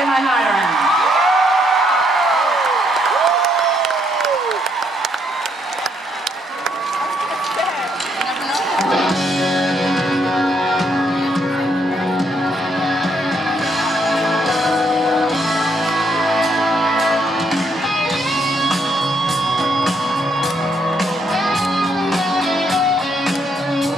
in my hideout.